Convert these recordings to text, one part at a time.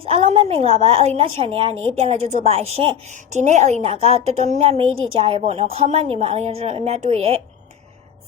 guys အားလုံးပဲမင်္ဂလာပါအလီနာ channel ကနေပြန်လည်ကြိုဆိုပါရှင်ဒီနေ့အလီနာကတော်တော်များများမေးကြည့်ကြရဲပေါ့နော် comment တွေမှာအလီနာတော်တော်များများတွေ့တဲ့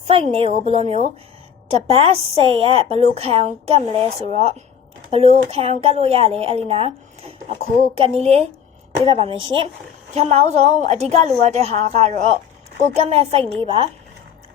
fake နေကိုဘယ်လိုမျိုးတပတ်စေရက်ဘယ်လိုခံအောင်ကတ်မလဲဆိုတော့ဘယ်လိုခံအောင်ကတ်လို့ရလဲအလီနာအခုကတ်နီးလေးပြပြပါမယ်ရှင်ပထမဆုံးအဓိကလိုအပ်တဲ့ဟာကတော့ကိုကတ်မဲ့ fake နေပါ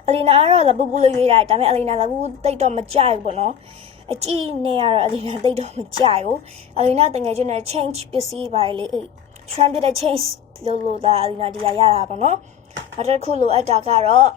အလီနာကတော့လပူပူလေးရွေးတာဒါပေမဲ့အလီနာလပူတိတ်တော့မကြိုက်ဘူးပေါ့နော် အကြည့်နေရတော့အလီနာတိတ်တော့မကြိုက်ဘူးအလီနာတကယ်ချင်းနဲ့ change ပစ္စည်းပါလေအဲ့ trend တဲ့ change လို့လို့ဒါအလီနာဒီရရတာပေါ့နော်နောက်တစ်ခုလိုအပ်တာကတော့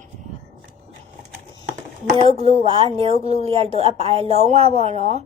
nail glue ပါ nail glue လေးကတော့အပ်ပါတယ်လုံးဝပေါ့နော်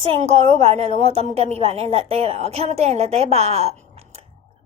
စင်ကော်တို့ပါနဲ့လုံးဝတမကမိပါနဲ့လက်သေးပါအခက်မသိရင်လက်သေးပါ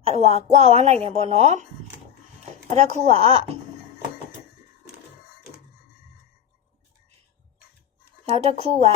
ဟိုဟာကွာဝမ်းနိုင်တယ်ပေါ့နော်အဲ့တစ်ခုက နောက်တစ်ခုက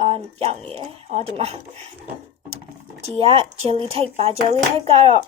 အမ်ပြောင်းနေတယ်။အော်ဒီမှာဒီက jelly type ပါ jelly type ကတော့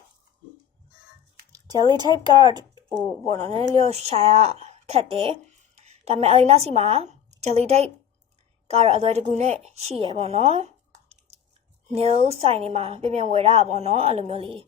jelly type ကတော့ဟိုဘောနော်နည်းနည်းလေးရှာရခက်တယ်။ဒါပေမဲ့အလီနာစီမှာ jelly type ကတော့အသွဲတကူနဲ့ရှိရပေါ့နော်။ nail sign တွေမှာပြင်ပြင်ဝယ်တာပေါ့နော်အဲ့လိုမျိုးလေး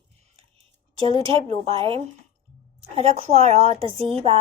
jelly type လိုပါတယ်။အဲ့တစ်ခုကတော့တစည်းပါ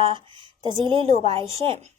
တစည်းလေးလိုပါတယ်ရှင်။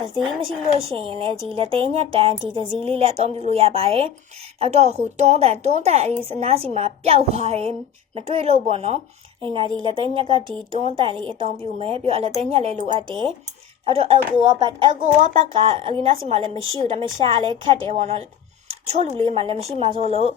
တစည်းမရှိလို့ရှိရင်လည်းဒီလက်သေးညက်တန်ဒီတစည်းလေးလည်းအသုံးပြုလို့ရပါတယ်။နောက်တော့ဟိုတွန်းတန်တွန်းတန်အဒီစနားစီမှာပျောက်သွားတယ်မတွေ့လို့ပေါ့နော်။အဲ့နာဒီလက်သေးညက်ကဒီတွန်းတန်လေးအသုံးပြုမယ်ပြီးတော့လက်သေးညက်လည်းလိုအပ်တယ်။နောက်တော့ alcohol pad alcohol pad ကအလီနာစီမှာလည်းမရှိဘူးဒါပေမဲ့ရှာလည်းခက်တယ်ပေါ့နော်။ချို့လူလေးမှလည်းမရှိမှဆိုလို့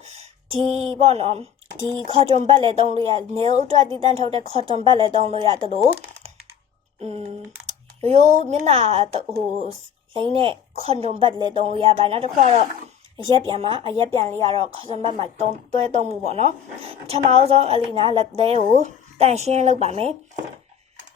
ဒီပေါ့နော်ဒီ cotton bud လည်းတုံးလို့ရ nail အတွက်တည်တန်းထုတ်တဲ့ cotton bud လည်းတုံးလို့ရတယ်လို့อืม ရိုးရိုးမျက်နှာဟိုလိမ့်နဲ့ cotton bud လည်းတုံးလို့ရပါတယ်နောက်တစ်ခုကတော့အရက်ပြန်မှာအရက်ပြန်လေးကတော့ cotton bud မှာတုံးတွဲတုံးမှုပေါ့နော်ပထမဆုံးအလီနာလက်သေးကိုတန်ရှင်းလုပ်ပါမယ်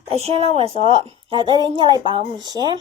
တန်ရှင်းလုပ်မယ်ဆိုတော့လက်သေးလေးညှက်လိုက်ပါဦးရှင်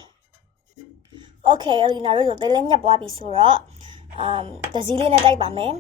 Okay အလီနာတို့ဆိုသေးလေးညှက်သွားပြီဆိုတော့အမ်တစည်းလေးနဲ့တိုက်ပါမယ်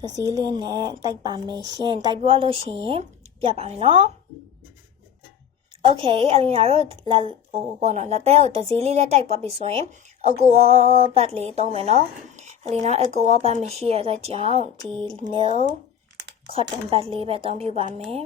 တစည်းလေးနဲ့တိုက်ပါမယ်ရှင်တိုက်ပြလို့ရှိရင်ပြတ်ပါမယ်နော် Okay အလီနာတို့လာဟိုဘောနော်လက်သေးကိုတစည်းလေးနဲ့တိုက်သွားပြီဆိုရင်အကိုဝဘတ်လေးသုံးမယ်နော်အလီနာအကိုဝဘတ်မရှိရတဲ့ကြောင့်ဒီ nail cotton bud လေးပဲသုံးပြပါမယ်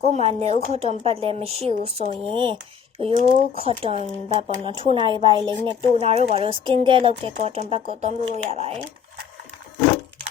ကိုမ nail cotton bud လည်းမရှိဘူးဆိုရင်ရိုး cotton bud ပေါ့နော်ထိုနာတွေပါလိမ့်နဲ့တိုနာတို့ပါတော့ skin care လုပ်တဲ့ cotton bud ကိုသုံးပြလို့ရပါတယ်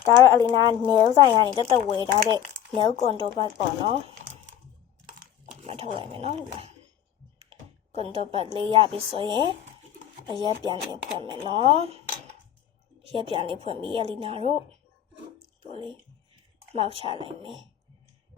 ဒါတော့အလီနာ nail ဆိုင်ကနေတက်တက်ဝယ်ထားတဲ့ nail contour bud ပေါ့နော် မထုတ်လိုက်မယ်နော်ဒီမှာ contour bud လေးရပြီဆိုရင်အရက်ပြန်လေးဖွင့်မယ်နော်ရက်ပြန်လေးဖွင့်ပြီးအလီနာတို့တို့လေးမောက်ချလိုက်မယ်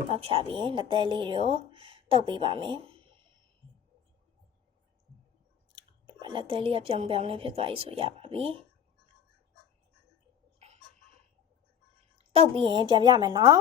မောက်ချပြီးရင်လက်သေးလေးကိုတုပ်ပေးပါမယ်လက်သေးလေးကပြောင်ပြောင်လေးဖြစ်သွားပြီဆိုရပါပြီတုပ်ပြီးရင်ပြန်ပြမယ်နော်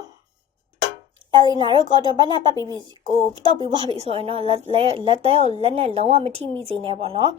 အလီနာတို့ကော်တိုဘတ်နဲ့ပတ်ပြီးပြီကိုတုပ်ပြီးသွားပြီဆိုရင်တော့လက်လက်သေးကိုလက်နဲ့လုံးဝမထိမိစေနဲ့ပေါ့နော်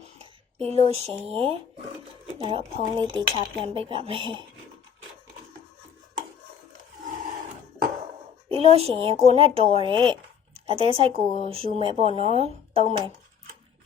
ပြီးလို့ရှိရင်တော့ဖုံးလေးတေချာပြန်ပိတ်ပါမယ်ပြီးလို့ရှိရင်ကိုနဲ့တော်တဲ့အသေးဆိုင်ကိုယူမယ်ပေါ့နော်သုံးမယ်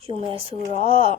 ယူမယ်ဆိုတော့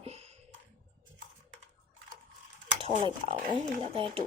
ထုတ်လိုက်ပါဦးလက်သေးတူ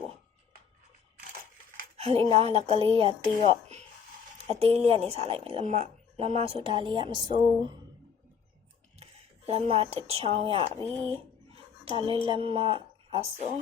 ဟလီနာလက်ကလေးရတီးတော့ အသေးလေးကနေစားလိုက်မယ်လက်မလက်မဆိုတာလေးကမစိုးလက်မတစ်ချောင်းရပြီဒါလေးလက်မအစုံ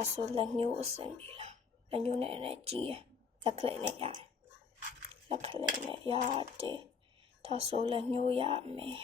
အစုံလက်ညှိုးအစင်ပြီလားလက်ညှိုးနဲ့လည်းကြီးရလက်ကလေးနဲ့ရတယ်လက်ကလေးနဲ့ရတယ်ဒါဆိုလက်ညှိုးရမယ်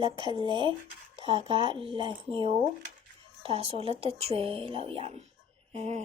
လက်ကလေးဒါကလက်ညှိုးဒါဆိုလက်တချွေလောက်ရမယ်อืม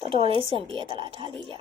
တော်တော်လေးစင်ပြေတလားထားလေးရ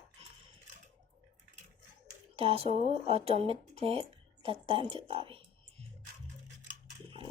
ဒါဆို automatic လက်တန်းဖြစ်သွားပြီ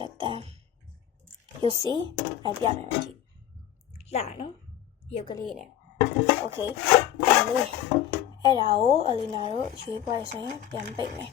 လက်တန်း you see အပြမယ်ကြည့်လာနော်ရုပ်ကလေးနဲ့ okay ဒါလေးအဲ့ဒါကိုအလီနာတို့ရွေးပွားဆိုရင်ပြန်ပိတ်မယ်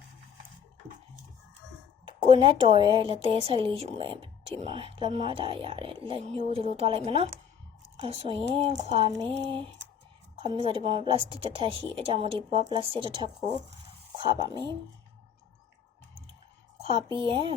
ကိုနဲ့တော်ရဲ့လက်သေးဆိုင်လေးယူမယ်ဒီမှာလက်မတာရတယ်လက်ညှိုးဒီလိုသွားလိုက်မယ်နော် အဲဆိုရင်ခွာမယ်ခွာမယ်ဆိုဒီပေါ်မှာ plastic တစ်ထပ်ရှိအကြောင်းမို့ဒီပေါ် plastic တစ်ထပ်ကိုခွာပါမယ်ခွာပြီးရင်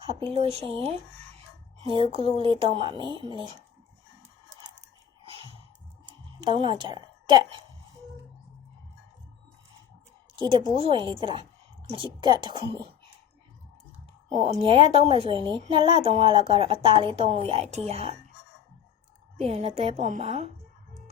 ခွခါပြီးလို့ရှိရင် nail glue လေးသုံးပါမယ်အမလေးသုံးတော့ကြတော့ကတ်ဒီတပူးဆိုရင်လေသလားမချစ်ကတ်တစ်ခုမီ ဟိုအများရသုံးမယ်ဆိုရင်လေနှစ်လသုံးလလောက်ကတော့အตาလေးသုံးလို့ရတယ်ဒီဟာပြီးရင်လက်သေးပေါ်မှာ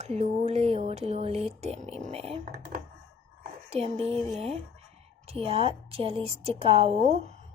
glue လေးကိုဒီလိုလေးတင်ပြီးမယ်တင်ပြီးပြင်ဒီက jelly sticker ကို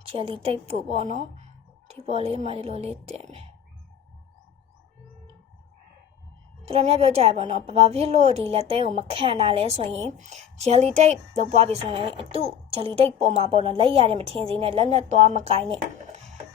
jelly tape ကိုပေါ့နော်ဒီပေါ်လေးမှာဒီလိုလေးတင်မယ် တော်တော်များပြောကြရပါတော့ဘာဖြစ်လို့ဒီလက်သေးကိုမခံတာလဲဆိုရင် jelly tape လောက်ပွားပြီဆိုရင်အတု jelly tape ပေါ်မှာပေါ့နော်လက်ရတယ်မထင်စေနဲ့လက်နဲ့သွားမကိုင်းနဲ့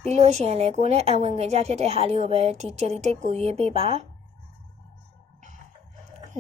ပြီးလို့ရှိရင်လေကိုနဲ့အဝင်ခွင့်ကြဖြစ်တဲ့ဟာလေးကိုပဲဒီ jelly tape ကိုရေးပေးပါ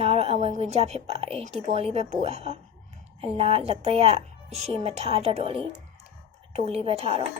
နားတော့အဝင်ခွင့်ကြဖြစ်ပါတယ်ဒီပေါ်လေးပဲပို့ရပါအလားလက်သေးကအရှိမထားတတ်တော့လေအတူလေးပဲထားတော့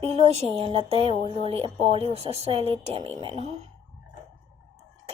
ပြီးလို့ရှိရင်လက်သေးကိုလိုလေးအပေါ်လေးကိုဆွဆွဲလေးတင်မိမယ်နော်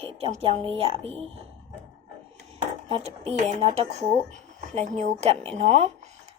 okay ပြောင်ပြောင်လေးရပြီနောက်ပြီးရင်နောက်တစ်ခုလက်ညှိုးကပ်မယ်နော်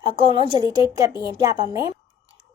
အကုန်လုံး jelly tape ကပ်ပြီးရင်ပြပါမယ်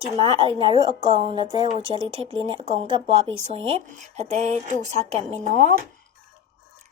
ဒီမှာအလီနာတို့အကုန်လက်သေးကို jelly tape လေးနဲ့အကုန်ကပ်ပွားပြီဆိုရင်လက်သေးတူစကပ်မယ်နော်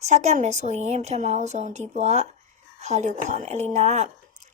စကပ်မယ်ဆိုရင်ပထမအဆုံးဒီပွားဟာလို့ခေါ်မယ်အလီနာ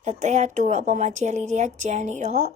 လက်သေးကတူတော့အပေါ်မှာ jelly တွေကကျန်နေတော့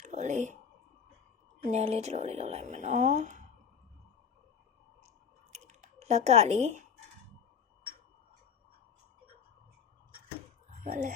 ဒီလိုလေးနည်းလေးဒီလိုလေးလောက်လိုက်မယ်နော် လက်ကလေးမလဲ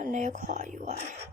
အနေခွာယူရတယ်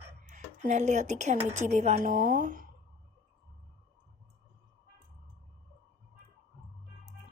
နည်းလေးတိခတ်မိကြည့်ပေးပါနော်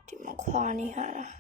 ဒီမှာခွာနေဟာလား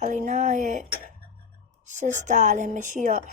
အလီနာရဲ့ sister လည်းမရှိတော့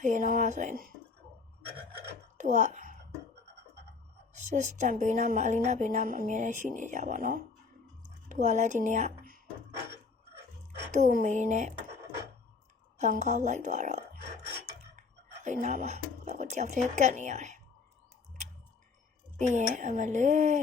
အရင်တော့ဆိုရင်သူက system ဘေးနားမှာအလီနာဘေးနားမှာအမြဲတမ်းရှိနေကြပါတော့သူကလည်းဒီနေ့ကသူ့အမေနဲ့ဘန်ကောက်လိုက်သွားတော့အလီနာမှာတော့တယောက်တည်းကတ်နေရတယ်ပြီးရင်အမလေး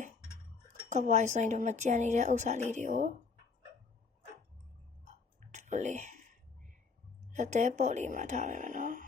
ကပွိုင်ဆိုင်တော့မကြံနေတဲ့ဥစ္စာလေးတွေကိုဒီလိုလေးလက်သေးပေါ်လေးမှာထားမယ်နော်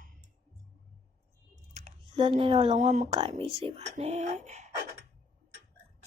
လက်နဲ့တော့လုံးဝမကင်မိစေပါနဲ့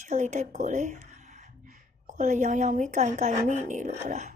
jelly type ကိုလေကိုလည်းရောင်ရောင်ပြီးကင်ကင်မိနေလို့လား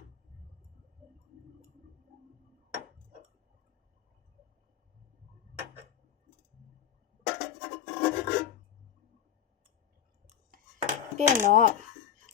ပြန်တော့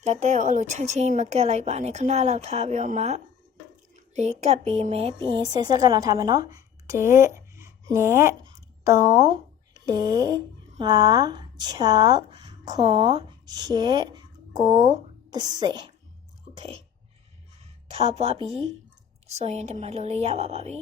လက်သေးကိုအဲ့လိုချင်းချင်းမကက်လိုက်ပါနဲ့ခဏလောက်ထားပြီးတော့မှလေးကပ်ပေးမယ်ပြီးရင်10စက္ကန့်လောက်ထားမယ်နော်1 2 3 4 5 6 8 9 10 okay ထားပွားပြီးဆိုရင်ဒီမှာလုပ်လို့ရပါပါပြီ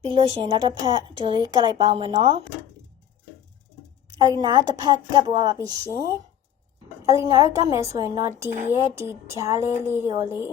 ပြီးလို့ရှင်နောက်တစ်ဖက်ဒီလေးကတ်လိုက်ပါအောင်မယ်နော်အလီနာတစ်ဖက်ကတ်ပွားပါပြီရှင်အလီနာကတ်မယ်ဆိုရင်တော့ဒီရဲ့ဒီဂျားလေးလေးတွေကိုလေး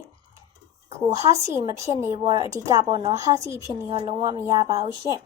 ကိုဟာစီမဖြစ်နေဘောတော့အဓိကပေါ့နော်ဟာစီဖြစ်နေတော့လုံးဝမရပါဘူးရှင်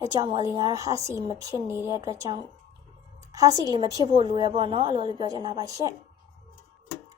အဲကြောင့်မလီနာဟာစီမဖြစ်နေတဲ့အတွက်ကြောင့်ဟာစီလေးမဖြစ်ဖို့လိုရပေါ့နော်အဲ့လိုလေးပြောချင်တာပါရှင်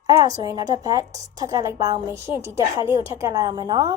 အဲ့ဒါဆိုရင်နောက်တစ်ဖက်ထပ်ကပ်လိုက်ပါအောင်မယ်ရှင်ဒီတစ်ဖက်လေးကိုထပ်ကပ်လိုက်အောင်မယ်နော်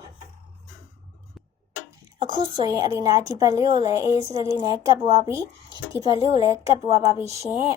အခုဆိုရင်အလီနာဒီဘက်လေးကိုလည်းအေးစလေးနဲ့ကပ်ပွားပြီးဒီဘက်လေးကိုလည်းကပ်ပွားပါပြီရှင်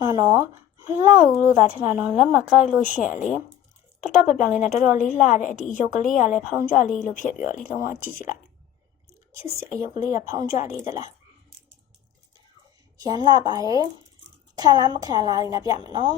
မနော်မလောက်ဘူးလို့သာထင်တာနော်လက်မကိုက်လို့ရှင်လေ တော်တော်ပြောင်လေးနဲ့တော်တော်လေးလှတဲ့ဒီရုပ်ကလေးကလည်းဖောင်းကြလေးလို့ဖြစ်ပြောလေလုံးဝကြည့်ကြည့်လိုက်ချစ်စရာရုပ်ကလေးကဖောင်းကြလေးသလားရမ်းလှပါတယ်ခံလားမခံလားလေးနဲ့ပြမယ်နော်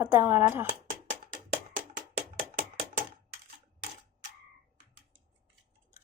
အတန်လာတာ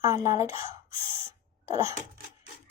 အာနာလိုက်တာတော်လား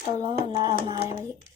တော်လုံးနာအောင်နာရမယ်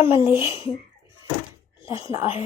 အမလေးလက်နာရ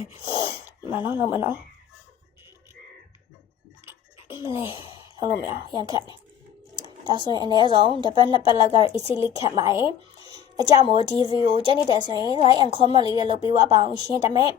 မနော်နော်မနော်အမလေးဟုတ်လို့မရရန်ခက်နေဒါဆိုရင်အနည်းဆုံးတစ်ပတ်နှစ်ပတ်လောက်ကတော့ easily ခတ်ပါရဲ့အကြောင်းမို့ဒီ video ကိုကြည့်နေတဲ့ဆိုရင် like and comment လေးတွေလုပ်ပေးပါအောင်ရှင်ဒါပေမဲ့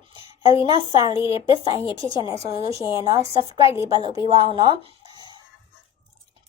Elena fan လေးတွေ big fan ကြီးဖြစ်ချင်တယ်ဆိုလို့ရှိရင်เนาะ subscribe လေးပါလုပ်ပေးပါအောင်เนาะ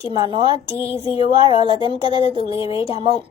ဒီမှာเนาะဒီ video ကတော့လက်သက်ကတဲ့သူလေးတွေဒါမှမဟုတ်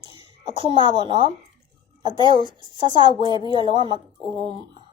အခုမှပေါ့နော် အသေးကိုဆက်ဆက်ဝယ်ပြီးတော့လုံးဝမဟို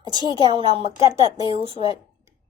အခြေခံအောင်တော့မကတ်တတ်သေးဘူးဆိုတော့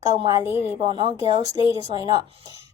ကောင်မလေးတွေပေါ့နော် girls လေးတွေဆိုရင်တော့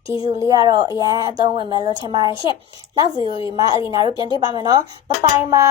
ဒီဗီဒီယိုလေးကတော့အရန်အသုံးဝင်မယ်လို့ထင်ပါတယ်ရှင့်နောက်ဗီဒီယိုတွေမှာအလီနာတို့ပြန်တွေ့ပါမယ်နော်ပပိုင်ပါ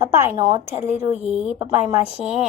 ပပိုင်နော်ထက်လေးတို့ရေပပိုင်ပါရှင်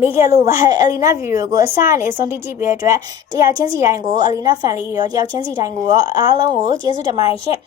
မိခဲ့လို့ပါအလီနာဗီဒီယိုကိုအစကနေအဆုံးထိကြည့်ပြတဲ့အတွက်တယောက်ချင်းစီတိုင်းကိုအလီနာဖန်လေးရောတယောက်ချင်းစီတိုင်းကိုရောအားလုံးကိုကျေးဇူးတင်ပါတယ်ရှင့်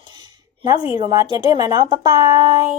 နောက်ဗီဒီယိုမှာပြန်တွေ့မယ်နော်ပပိုင်